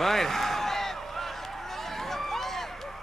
Right.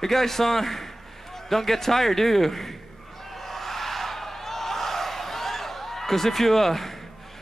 You guys son, don't get tired, do you? Because if you uh,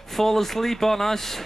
fall asleep on us,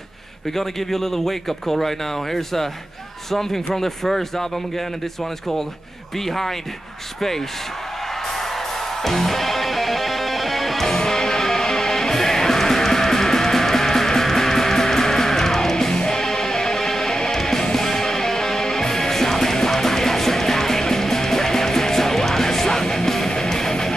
we're gonna give you a little wake-up call right now. Here's uh, something from the first album again, and this one is called Behind Space.